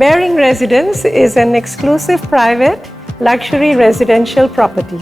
Bearing Residence is an exclusive private luxury residential property.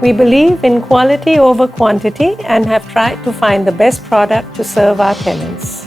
We believe in quality over quantity and have tried to find the best product to serve our tenants.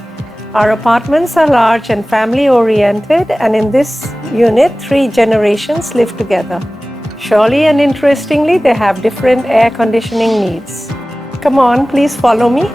Our apartments are large and family oriented, and in this unit, three generations live together. Surely and interestingly, they have different air conditioning needs. Come on, please follow me.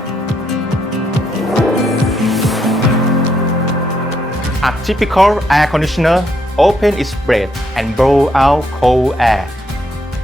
Typical air conditioner open its blade and blow out cold air,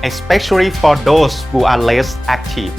especially for those who are less active.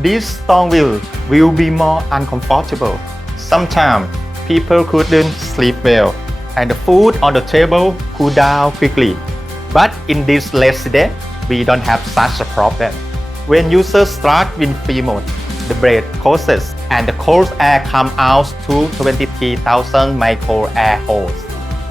This strong will will be more uncomfortable. Sometimes people couldn't sleep well, and the food on the table cool down quickly. But in this residence, we don't have such a problem. When users start with free mode, the blade closes and the cold air comes out to 23,000 micro air holes.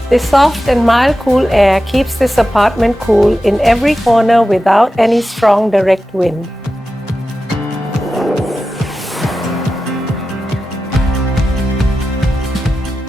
The soft and mild cool air keeps this apartment cool in every corner without any strong direct wind.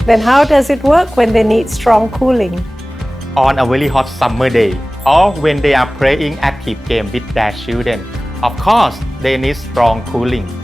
Then how does it work when they need strong cooling? on a very hot summer day or when they are playing active game with their children. Of course, they need strong cooling.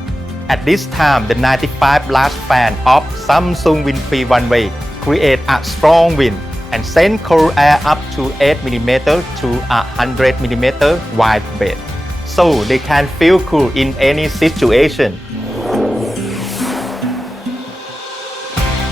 At this time, the 95 large fan of Samsung Windfree One Way create a strong wind and send cold air up to 8 mm to a 100 mm wide bed. So they can feel cool in any situation.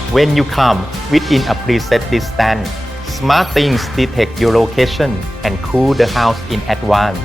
When you come within a preset distance, Smart Things detect your location and cool the house in advance.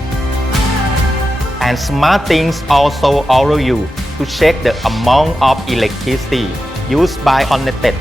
And Smart Things also allow you to check the amount of electricity used by connected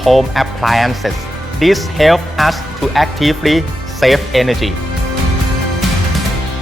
home appliances. This helps us to actively save energy.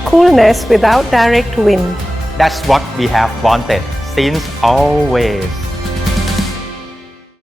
Coolness without direct wind. That's what we have wanted since always.